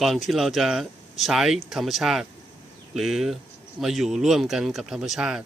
ก่อนที่เราจะใช้ธรรมชาติ หรือมาอยู่ร่วมกันกับธรรมชาติ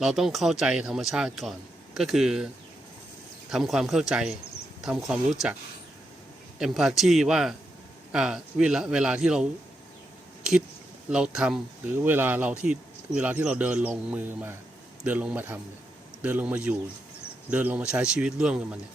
เราต้องเข้าใจธรรมชาติก่อน ก็คือทำความเข้าใจทำความรู้จัก empathy ว่าอ่าเวลาเวลาที่เราคิดเราทำหรือเวลาเราที่เวลาที่เราเดินลงมือมา เดินลงมาทำเดินลงมาอยู่ เดินลงมาใช้ชีวิตร่วมกับมันเนี่ย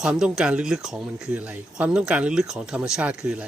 ความต้องการลึกๆของมันคืออะไร ความต้องการลึกๆของธรรมชาติคืออะไร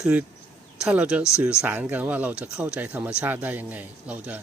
คือถ้าเราจะสื่อสารกันว่าเราจะเข้าใจธรรมชาติได้ยังไง เราจะ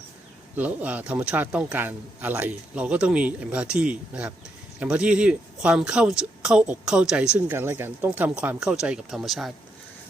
แล้วอ่าธรรมชาติต้องการอะไร เราก็ต้องมี empathy นะครับ empathy ที่ความเข้าเข้าอกเข้าใจซึ่งกันและกัน ต้องทำความเข้าใจกับธรรมชาติ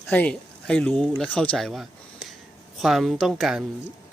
ให้ให้รู้และเข้าใจว่า ความต้องการ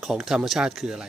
ของธรรมชาติคืออะไร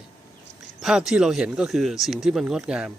ภาพที่เราเห็นก็คือสิ่งที่มันงดงาม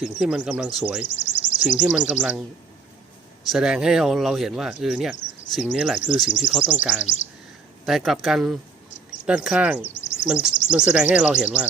สิ่งที่มันกำลังสวย สิ่งที่มันกำลังแสดงให้เราเราเห็นว่าเออเนี่ยสิ่งนี้แหละคือสิ่งที่เขาต้องการ แต่กลับกันด้านข้างมันมันแสดงให้เราเห็นว่า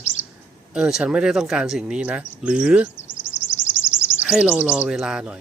เออฉันไม่ได้ต้องการสิ่งนี้นะ หรือให้เรารอเวลาหน่อย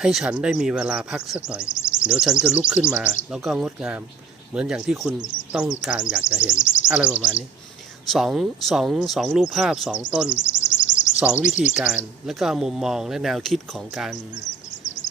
ให้ฉันได้มีเวลาพักสักหน่อย เดี๋ยวฉันจะลุกขึ้นมา แล้วก็งดงาม เหมือนอย่างที่คุณต้องการอยากจะเห็น อะไรประมาณนี้สองสองสองรูปภาพสองต้น สองวิธีการแล้วก็มุมมองและแนวคิดของการ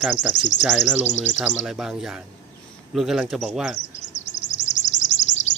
การตัดสินใจและลงมือทำอะไรบางอย่างลุงกำลังจะบอกว่า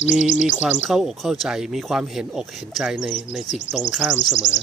มีมีความเข้าอกเข้าใจ มีความเห็นอกเห็นใจในในสิ่งตรงข้ามเสมอ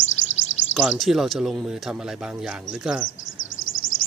ก่อนที่เราจะลงมือทำอะไรบางอย่าง หรือก็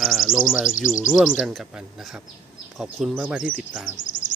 อ่าลงมาอยู่ร่วมกันกับมันนะครับ ขอบคุณมาก ๆ ที่ติดตาม